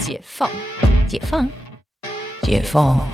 解放，解放，解放，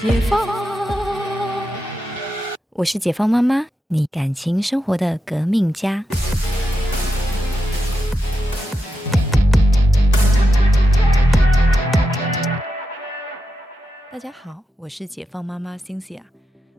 解放。我是解放妈妈，你感情生活的革命家。大家好，我是解放妈妈 Cynthia。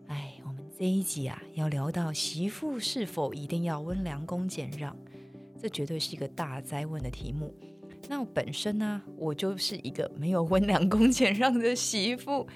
哎，我们这一集啊，要聊到媳妇是否一定要温良恭俭让，这绝对是一个大灾问的题目。那本身呢，我就是一个没有温良恭俭让的媳妇。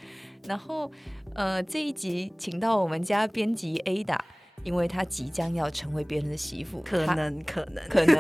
然后，呃，这一集请到我们家编辑 Ada，因为她即将要成为别人的媳妇，可能可能可能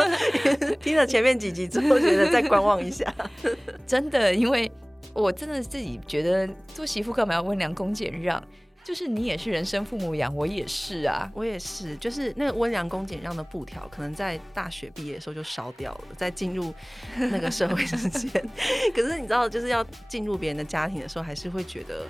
听了前面几集之后，觉得再观望一下。真的，因为我真的自己觉得做媳妇干嘛要温良恭俭让？就是你也是人生父母养，我也是啊，我也是。就是那个温良恭俭让的布条，可能在大学毕业的时候就烧掉了，在进入那个社会之前。可是你知道，就是要进入别人的家庭的时候，还是会觉得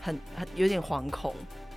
很很有点惶恐。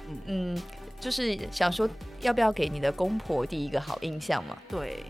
嗯嗯，就是想说，要不要给你的公婆第一个好印象嘛？对。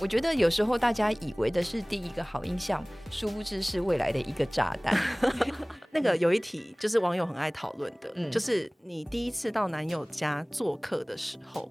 我觉得有时候大家以为的是第一个好印象，殊不知是未来的一个炸弹。那个有一题就是网友很爱讨论的，嗯就是你第一次到男友家做客的时候，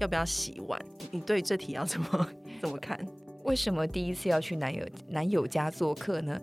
要不要洗碗？你对这题要怎么怎么看？为什么第一次要去男友男友家做客呢？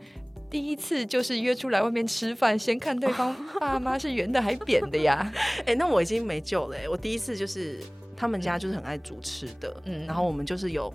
第一次就是约出来外面吃饭，先看对方 爸妈是圆的还扁的呀？哎，那我已经没救了。我第一次就是。他们家就是很爱煮吃的，嗯，然后我们就是有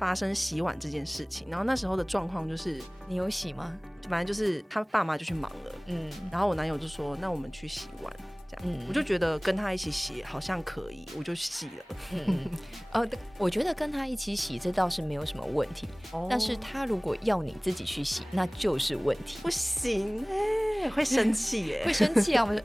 发生洗碗这件事情，然后那时候的状况就是你有洗吗？反正就是他爸妈就去忙了，嗯，然后我男友就说那我们去洗碗，这样，我就觉得跟他一起洗好像可以，我就洗了，嗯，呃，我觉得跟他一起洗这倒是没有什么问题，但是他如果要你自己去洗，那就是问题，不行哎，会生气哎，会生气啊，我们。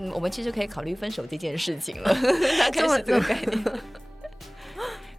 嗯，我们其实可以考虑分手这件事情了，开始这个概念。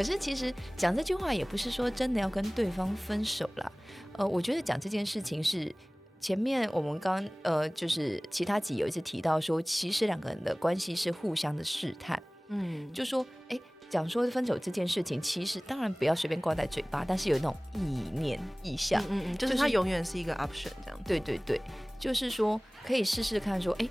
可是其实讲这句话也不是说真的要跟对方分手啦。呃，我觉得讲这件事情是前面我们刚呃就是其他集有一次提到说，其实两个人的关系是互相的试探。嗯，就说哎，讲说分手这件事情，其实当然不要随便挂在嘴巴，但是有那种意念意向，嗯嗯，就是它永远是一个 option 这样。对对对。就是说，可以试试看，说，哎，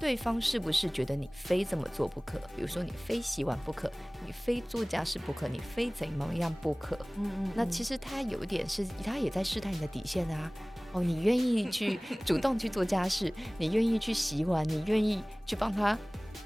对方是不是觉得你非这么做不可？比如说，你非洗碗不可，你非做家事不可，你非怎么样不可？嗯嗯。那其实他有一点是，他也在试探你的底线啊。哦，你愿意去 主动去做家事，你愿意去洗碗，你愿意去帮他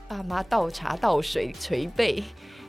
爸妈倒茶倒水捶背，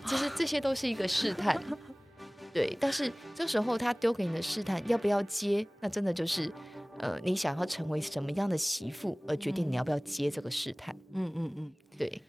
其实这些都是一个试探。对，但是这时候他丢给你的试探要不要接？那真的就是。呃，你想要成为什么样的媳妇，而决定你要不要接这个试探。嗯嗯嗯，对。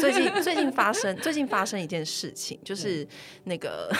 最近最近发生最近发生一件事情，就是那个。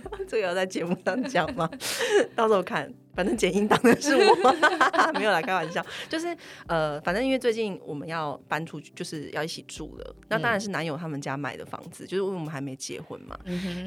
这个要在节目上讲吗？到时候看，反正剪音档的是我，没有来开玩笑。就是呃，反正因为最近我们要搬出去，就是要一起住了。那当然是男友他们家买的房子，就是因为我们还没结婚嘛。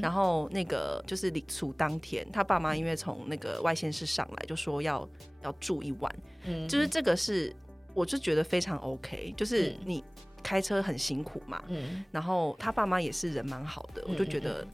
然后那个就是领处当天，他爸妈因为从那个外县市上来，就说要要住一晚。嗯，就是这个是，我就觉得非常 OK。就是你开车很辛苦嘛，嗯，然后他爸妈也是人蛮好的，我就觉得。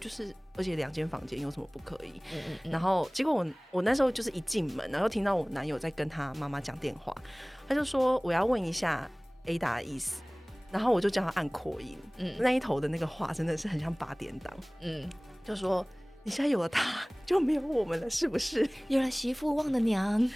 就是，而且两间房间有什么不可以？嗯嗯嗯。然后结果我我那时候就是一进门，然后听到我男友在跟他妈妈讲电话，他就说我要问一下 A 达的意思，然后我就叫他按扩音。嗯。那一头的那个话真的是很像八点档。嗯。就说你现在有了他，就没有我们了，是不是？有了媳妇忘了娘。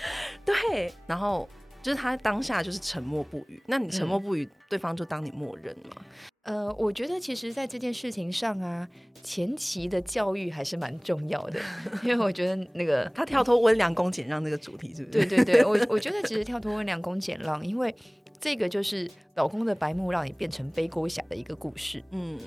对。然后就是他当下就是沉默不语。那你沉默不语，对方就当你默认嘛？呃，我觉得其实，在这件事情上啊，前期的教育还是蛮重要的，因为我觉得那个他跳脱温良恭俭让这个主题，是不是？对对对，我我觉得其实跳脱温良恭俭让，因为这个就是老公的白目让你变成背锅侠的一个故事。嗯，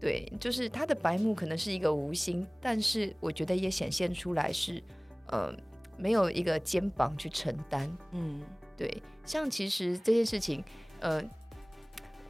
对，就是他的白目可能是一个无心，但是我觉得也显现出来是，呃，没有一个肩膀去承担。嗯，对，像其实这件事情，呃。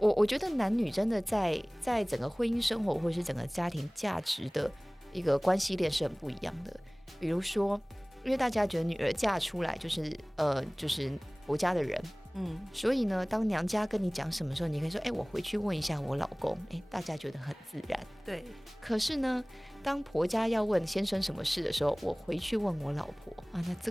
我我觉得男女真的在在整个婚姻生活或者是整个家庭价值的一个关系链是很不一样的。比如说，因为大家觉得女儿嫁出来就是呃就是婆家的人，嗯，所以呢，当娘家跟你讲什么时候，你可以说：“哎，我回去问一下我老公。”哎，大家觉得很自然。对。可是呢，当婆家要问先生什么事的时候，我回去问我老婆啊，那这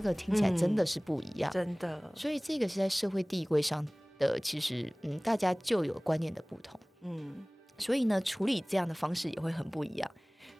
个听起来真的是不一样，真的。所以这个是在社会地位上的，其实嗯，大家就有观念的不同。嗯。所以呢，处理这样的方式也会很不一样。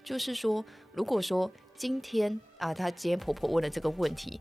就是说，如果说今天啊，她今天婆婆问了这个问题。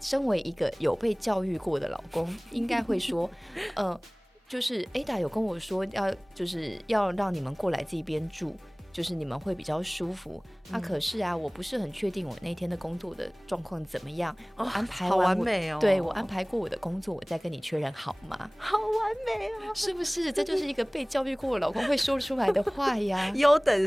身为一个有被教育过的老公，应该会说，呃，就是 Ada 有跟我说要就是要让你们过来这边住，就是你们会比较舒服。啊，可是啊，我不是很确定我那天的工作的状况怎么样。我安排好完美哦，对我安排过我的工作，我再跟你确认好吗？好完美哦，是不是？这就是一个被教育过的老公会说出来的话呀。优等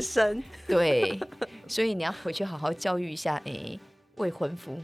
生，对，所以你要回去好好教育一下哎。未婚夫，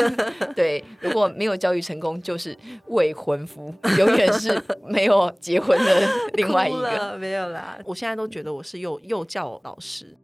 对，如果没有教育成功，就是未婚夫，永远是没有结婚的另外一个。没有啦，我现在都觉得我是幼幼教老师，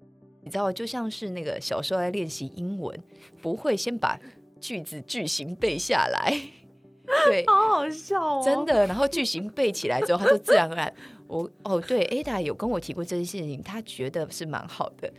你知道，就像是那个小时候在练习英文，不会先把句子句型背下来，对，好好笑哦，真的。然后句型背起来之后，他就自然而然。我哦，对，Ada 有跟我提过这件事情，他觉得是蛮好的。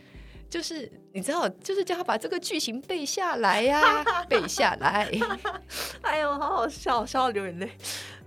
就是你知道，就是叫他把这个剧情背下来呀，背下来。哎呦，好好笑，笑到流眼泪。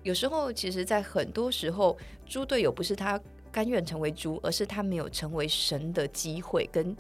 有时候，其实，在很多时候，猪队友不是他甘愿成为猪，而是他没有成为神的机会，跟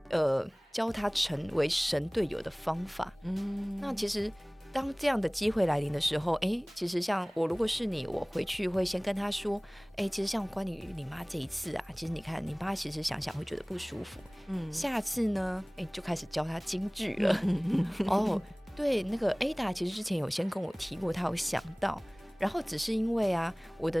呃教他成为神队友的方法。嗯，那其实。当这样的机会来临的时候，哎，其实像我如果是你，我回去会先跟他说，哎，其实像关于你妈这一次啊，其实你看你妈其实想想会觉得不舒服，嗯，下次呢，哎，就开始教他京剧了。哦，对，那个 Ada 其实之前有先跟我提过，他有想到。然后只是因为啊，我的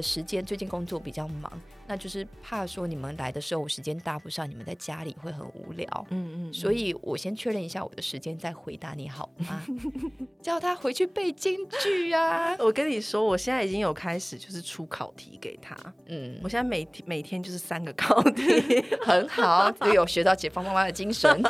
时间最近工作比较忙，那就是怕说你们来的时候我时间搭不上，你们在家里会很无聊。嗯嗯，所以我先确认一下我的时间再回答你好吗？叫他回去背京剧啊！我跟你说，我现在已经有开始就是出考题给他。嗯，我现在每天每天就是三个考题，很好，就有学到解放妈妈的精神，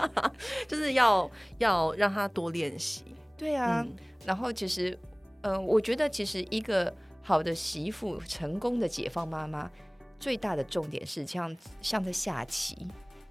就是要要让他多练习。对啊，然后其实。嗯，我觉得其实一个好的媳妇，成功的解放妈妈，最大的重点是像像在下棋，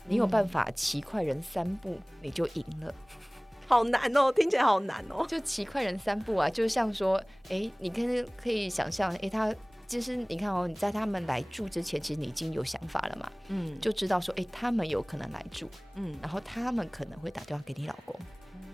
你有办法棋快人三步，你就赢了。好难哦，听起来好难哦。就骑快人三步啊，就像说，哎，你可以可以想象，哎，他其实你看哦，你在他们来住之前，其实你已经有想法了嘛，嗯，就知道说，哎，他们有可能来住，嗯，然后他们可能会打电话给你老公。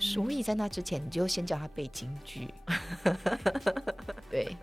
所以在那之前，你就先叫他背京剧，对，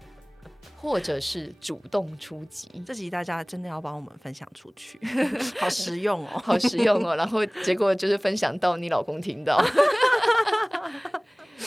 或者是主动出击。这集大家真的要帮我们分享出去，好实用哦，好实用哦。然后结果就是分享到你老公听到，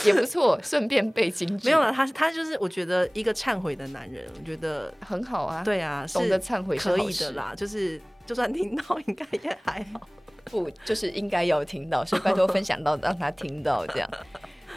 也不错，顺便背京剧。没有了，他他就是我觉得一个忏悔的男人，我觉得很好啊。对啊，懂得忏悔可以的啦。就是就算听到，应该也还好。不，就是应该要听到，所以拜托分享到让他听到这样。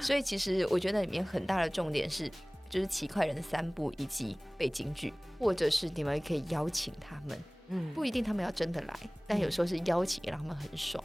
所以其实我觉得里面很大的重点是，就是奇快人三部以及背景剧，或者是你们可以邀请他们，嗯，不一定他们要真的来，但有时候是邀请让他们很爽。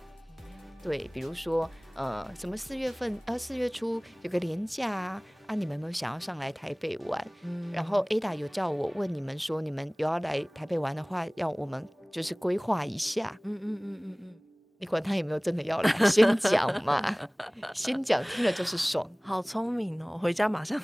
对，比如说呃，什么四月份呃四月初有个年假啊，啊你们有没有想要上来台北玩？嗯，然后 Ada 有叫我问你们说，你们有要来台北玩的话，要我们就是规划一下。嗯嗯嗯嗯嗯。你管他有没有真的要来，先讲嘛，先讲听了就是爽，好聪明哦！回家马上，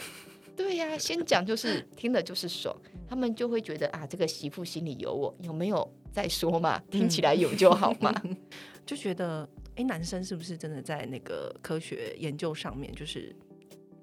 对呀，先讲就是听了就是爽，他们就会觉得啊，这个媳妇心里有我，有没有再说嘛？听起来有就好嘛，就觉得哎，男生是不是真的在那个科学研究上面，就是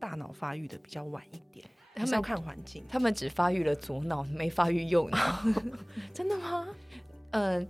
大脑发育的比较晚一点？他们要看环境，他们只发育了左脑，没发育右脑，真的吗？嗯。呃，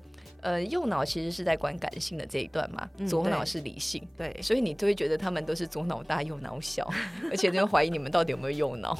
右脑其实是在管感性的这一段嘛，左脑是理性，对，所以你就会觉得他们都是左脑大右脑小，而且就怀疑你们到底有没有右脑。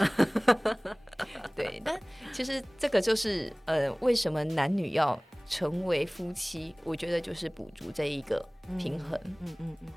对，但其实这个就是呃，为什么男女要成为夫妻？我觉得就是补足这一个平衡。嗯嗯嗯。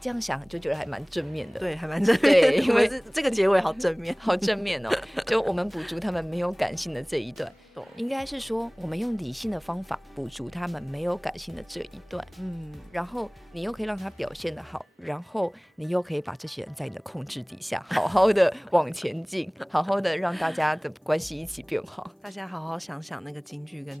这样想就觉得还蛮正面的，对，还蛮正面。对，因为这个结尾好正面，好正面哦。就我们补足他们没有感性的这一段。应该是说我们用理性的方法补足他们没有感性的这一段，嗯，然后你又可以让他表现的好，然后你又可以把这些人在你的控制底下好好的往前进，好好的让大家的关系一起变好。大家好好想想那个京剧跟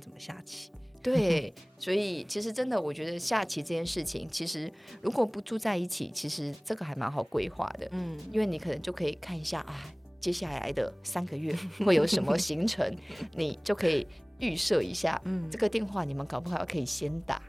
怎么下棋。对，所以其实真的，我觉得下棋这件事情，其实如果不住在一起，其实这个还蛮好规划的。嗯，因为你可能就可以看一下啊，接下来的三个月会有什么行程，你就可以预设一下。嗯，这个电话你们搞不好可以先打，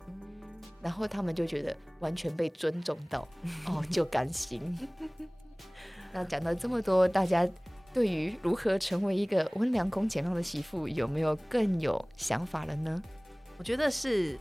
然后他们就觉得完全被尊重到，哦，就甘心。那讲到这么多，大家对于如何成为一个温良恭俭让的媳妇，有没有更有想法了呢？我觉得是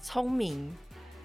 聪明，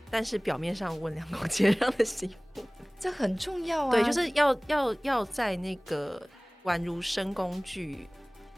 但是表面上温良恭俭让的媳妇，这很重要啊。对，就是要要要在那个宛如生工具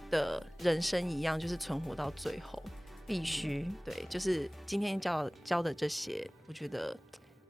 的人生一样，就是存活到最后，必须。对，就是今天教教的这些，我觉得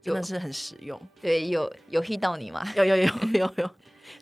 真的是很实用。对，有有 hit 到你吗？有有有有有，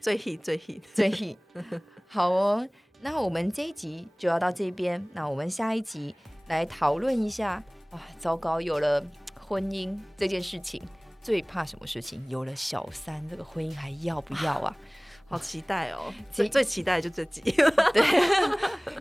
最 hit 最 hit 最 hit。好哦，那我们这一集就要到这边，那我们下一集。来讨论一下啊！糟糕，有了婚姻这件事情，最怕什么事情？有了小三，这个婚姻还要不要啊？好期待哦！最最期待就这集。对，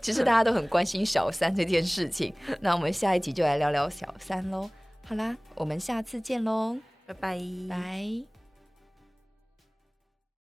其实大家都很关心小三这件事情。那我们下一集就来聊聊小三喽。好啦，我们下次见喽，拜拜拜。